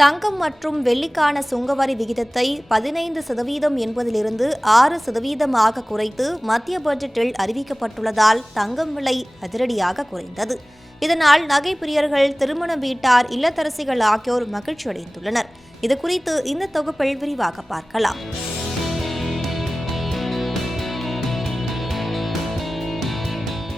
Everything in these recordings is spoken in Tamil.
தங்கம் மற்றும் வெள்ளிக்கான சுங்கவரி விகிதத்தை பதினைந்து சதவீதம் என்பதிலிருந்து ஆறு சதவீதமாக குறைத்து மத்திய பட்ஜெட்டில் அறிவிக்கப்பட்டுள்ளதால் தங்கம் விலை அதிரடியாக குறைந்தது. இதனால் நகை பிரியர்கள் திருமண வீட்டார் இல்லத்தரசிகள் ஆகியோர் மகிழ்ச்சியடைந்துள்ளனர். இது குறித்து இந்த தொகுப்பில் விரிவாக பார்க்கலாம்.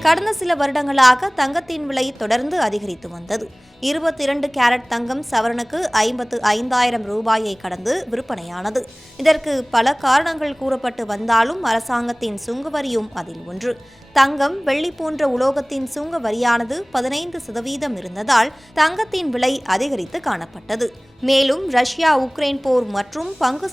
கடந்த சில வருடங்களாக தங்கத்தின் விலை தொடர்ந்து அதிகரித்து வந்தது. இருபத்தி இரண்டு கேரட் தங்கம் சவரனுக்கு ஐம்பத்து ஐந்தாயிரம் ரூபாயை கடந்து விற்பனையானது. இதற்கு பல காரணங்கள் கூறப்பட்டு வந்தாலும் அரசாங்கத்தின் சுங்குவரியும் அதில் ஒன்று. தங்கம் வெள்ளி போன்ற உலோகத்தின் சுங்க வரியானது பதினைந்து சதவீதம் இருந்ததால் தங்கத்தின் விலை அதிகரித்து காணப்பட்டது. மேலும் ரஷ்யா உக்ரைன் போர் மற்றும் பங்கு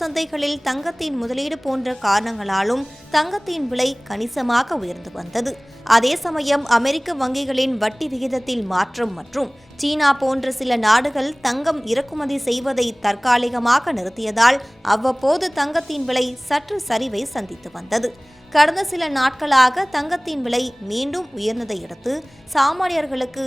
சந்தைகளில் தங்கத்தின் முதலீடு போன்ற காரணங்களாலும் தங்கத்தின் விலை கணிசமாக உயர்ந்து வந்தது. அதே சமயம் அமெரிக்க வங்கிகளின் வட்டி விகிதத்தில் மாற்றம் மற்றும் சீனா போன்ற சில நாடுகள் தங்கம் இறக்குமதி செய்வதை தற்காலிகமாக நிறுத்தியதால் அவ்வப்போது தங்கத்தின் விலை சற்று சரிவை சந்தித்து வந்தது. கடந்த சில நாட்களாக தங்கத்தின் விலை மீண்டும் உயர்ந்ததை அடுத்து சாமானியர்களுக்கு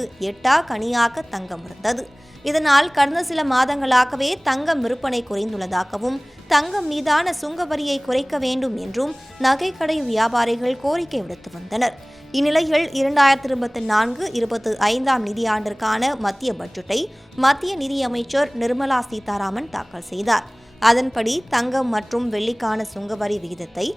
எட்டா கனியாக தங்கம் இருந்தது. இதனால் கடந்த சில மாதங்களாகவே தங்கம் விற்பனை குறைந்துள்ளதாகவும் தங்கம் மீதான சுங்க வரியை குறைக்க வேண்டும் என்றும் நகைக்கடை வியாபாரிகள் கோரிக்கை விடுத்து வந்தனர். இந்நிலையில் இரண்டாயிரத்தி இருபத்தி நான்கு இருபத்தி ஐந்தாம் நிதியாண்டிற்கான மத்திய பட்ஜெட்டை மத்திய நிதியமைச்சர் நிர்மலா சீதாராமன் தாக்கல் செய்தார். அதன்படி தங்கம் மற்றும் வெள்ளிக்கான சுங்கவரி விகிதத்தை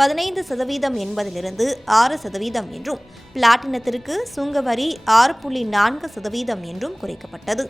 பதினைந்து சதவீதம் என்பதிலிருந்து ஆறு சதவீதம் என்றும் பிளாட்டினத்திற்கு சுங்கவரி ஆறு புள்ளி நான்கு சதவீதம் என்றும் குறைக்கப்பட்டது.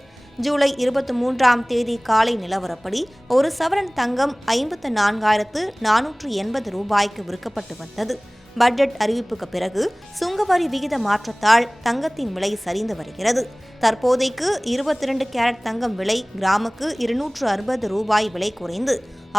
ஜூலை இருபத்தி மூன்றாம் தேதி காலை நிலவரப்படி ஒரு சவரன் தங்கம் ஐம்பத்து நான்காயிரத்து நானூற்று எண்பது ரூபாய்க்கு விற்கப்பட்டு வந்தது. பட்ஜெட் அறிவிப்புக்கு பிறகு சுங்கவரி விகித மாற்றத்தால் தங்கத்தின் விலை சரிந்து வருகிறது. தற்போதைக்கு இருபத்தி ரெண்டு கேரட் தங்கம் விலை கிராமுக்கு இருநூற்று அறுபது ரூபாய் விலை குறைந்து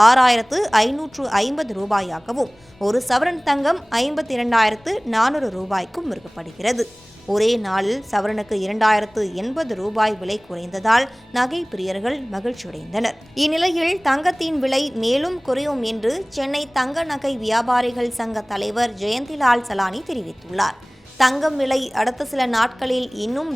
ஆறாயிரத்து ஐநூற்று ஐம்பது ரூபாயாகவும் ஒரு சவரன் தங்கம் ஐம்பத்தி இரண்டாயிரத்து நானூறு ரூபாய்க்கும் விற்கப்படுகிறது. ஒரே நாளில் சவரனுக்கு இரண்டாயிரத்து எண்பது ரூபாய் விலை குறைந்ததால் நகை பிரியர்கள் மகிழ்ச்சியடைந்தனர். இந்நிலையில் தங்கத்தின் விலை மேலும் குறையும் என்று சென்னை தங்க நகை வியாபாரிகள் சங்க தலைவர் ஜெயந்திலால் சலானி தெரிவித்துள்ளார். தங்கம் விலை அடுத்த சில நாட்களில் இன்னும்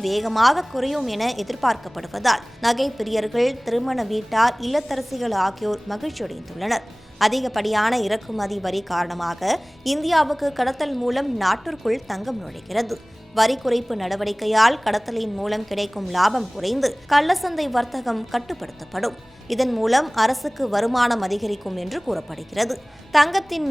வேகமாக குறையும் என எதிர்பார்க்கப்படுவதால் நகை பிரியர்கள் திருமண வீட்டார் இல்லத்தரசிகள் ஆகியோர் மகிழ்ச்சியடைந்துள்ளனர். அதிகப்படியான இறக்குமதி வரி காரணமாக இந்தியாவுக்கு கடத்தல் மூலம் நாட்டிற்குள் தங்கம் நுழைகிறது. வரி குறைப்பு நடவடிக்கையால் கடத்தலின் மூலம் கிடைக்கும் லாபம் குறைந்து கள்ளசந்தை வர்த்தகம் கட்டுப்படுத்தப்படும். இதன் மூலம் அரசுக்கு வருமானம் அதிகரிக்கும் என்று கூறப்படுகிறது. தங்கத்தின்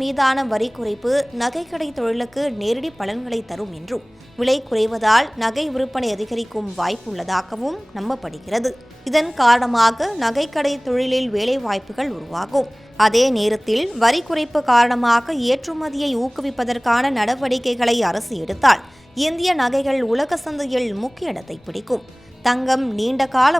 மீதான வரி குறைப்பு நகைக்கடை தொழிலுக்கு நேரடி பலன்களை தரும் என்றும் விலை குறைவதால் நகை விற்பனை அதிகரிக்கும் வாய்ப்புள்ளதாகவும் நம்பப்படுகிறது. இதன் காரணமாக நகைக்கடை தொழிலில் வேலைவாய்ப்புகள் உருவாகும். அதே நேரத்தில் வரி குறைப்பு காரணமாக ஏற்றுமதியை ஊக்குவிப்பதற்கான நடவடிக்கைகளை அரசு எடுத்தால் இந்திய நகைகள் உலக சந்தையில் முக்கிய இடத்தை பிடிக்கும். தங்கம் நீண்ட கால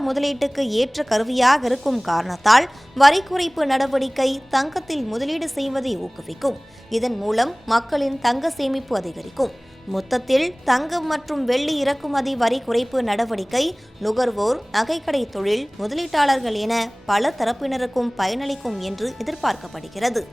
முதலீட்டுக்கு ஏற்ற கருவியாக இருக்கும் காரணத்தால் வரி குறைப்பு நடவடிக்கை தங்கத்தில் முதலீடு செய்வதை ஊக்குவிக்கும். இதன் மூலம் மக்களின் தங்க சேமிப்பு அதிகரிக்கும். மொத்தத்தில் தங்கம் மற்றும் வெள்ளி இறக்குமதி வரி குறைப்பு நடவடிக்கை நுகர்வோர் நகைக்கடை தொழில் முதலீட்டாளர்கள் என பல தரப்பினருக்கும் பயனளிக்கும் என்று எதிர்பார்க்கப்படுகிறது.